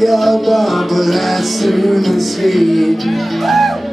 your bumper as soon and sweet. But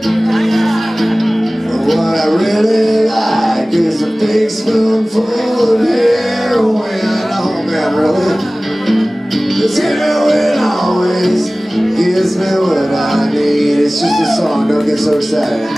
what I really like is a big spoonful of heroin Oh man, really? This heroin always gives me what I need It's just a song, don't get so excited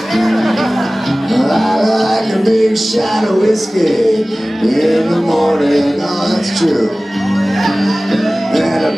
I like a big shot of whiskey in the morning, oh that's true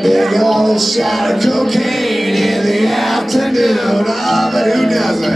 Big old shot of cocaine in the afternoon. Oh, but who doesn't?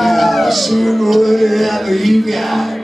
Yeah, shooting whatever you got.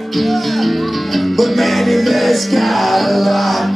But man, you best got a lot.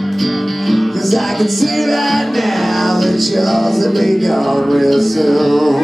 Cause I can see right now that yours will be gone real soon.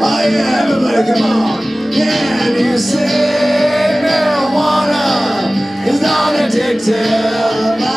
Oh yeah, everybody come on. Can you say marijuana is non-addictive? Oh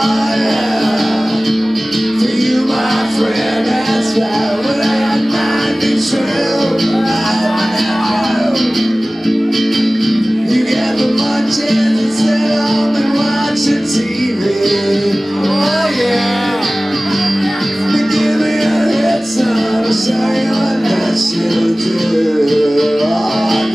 Oh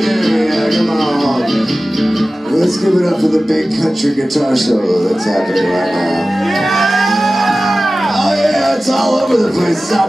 yeah, come on. Let's give it up for the big country guitar solo that's happening right now. Yeah! Oh yeah, it's all over the place. I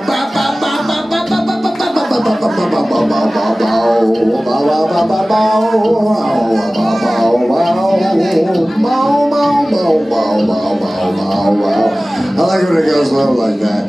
like when it goes low like that.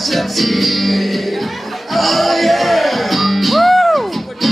TV. Oh, yeah.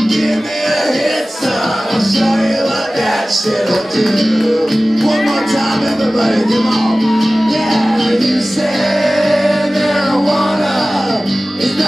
Give me a hit, son. I'll show you what that shit'll do. One more time, everybody, come on. Yeah, you marijuana is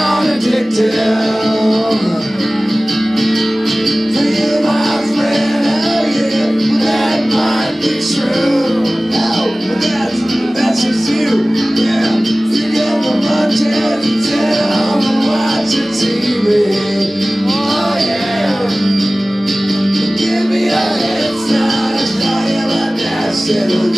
my friend, oh yeah, that might be true.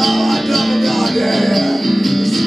Oh, I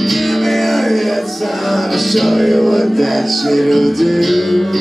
give me a I'll show you what that shit'll do.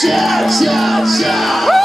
Cha cha cha!